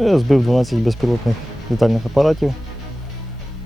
Я збив 12 безпілотних літальних апаратів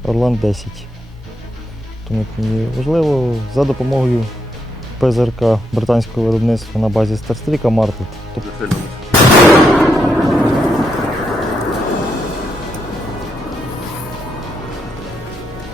Орлан 10. Тому мені важливо за допомогою ПЗРК британського виробництва на базі Старстріка Мартет.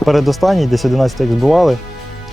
Передостанній, десь 11 як збивали.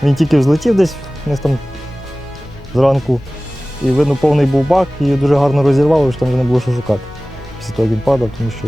Він тільки взлетів десь десь там зранку. І видно, повний був бак, і дуже гарно розірвало, що там вже не було що шукати. Після того, як він падав, тому що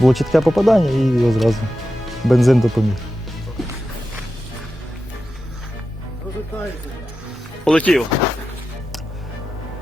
було чітке попадання і його зразу бензин допоміг. Полетів.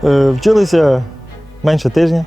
Е, Вчилися менше тижня.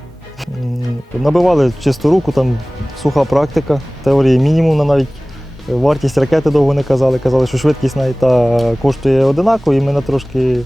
Набивали чисту руку, там суха практика, теорії мінімум навіть. Е, Вартість ракети довго не казали, казали, що швидкість навіть та коштує одинаково, і мене трошки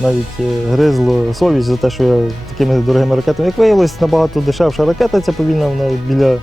навіть е, гризло совість за те, що я такими дорогими ракетами, як виявилось, набагато дешевша ракета, ця повільна, вона біля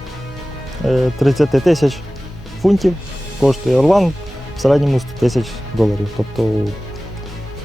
е, 30 тисяч фунтів коштує Орлан в середньому 100 тисяч доларів. Тобто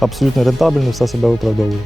абсолютно рентабельно, все себе виправдовує.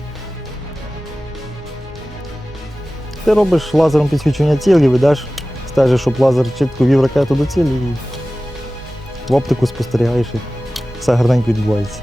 Ти робиш лазером підсвічування цілі, ведеш, стежиш, щоб лазер чітко вів ракету до цілі і в оптику спостерігаєш, і все гарненько відбувається.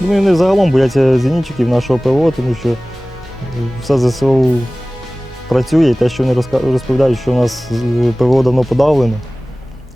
Думаю, не загалом бояться зенітчиків нашого ПВО, тому що все ЗСУ працює, і те, що вони розповідають, що у нас е, ПВО давно подавлено,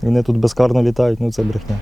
і вони тут безкарно літають, ну це брехня.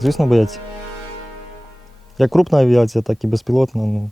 Звісно, бояться. Як крупна авіація, так і безпілотна. Ну,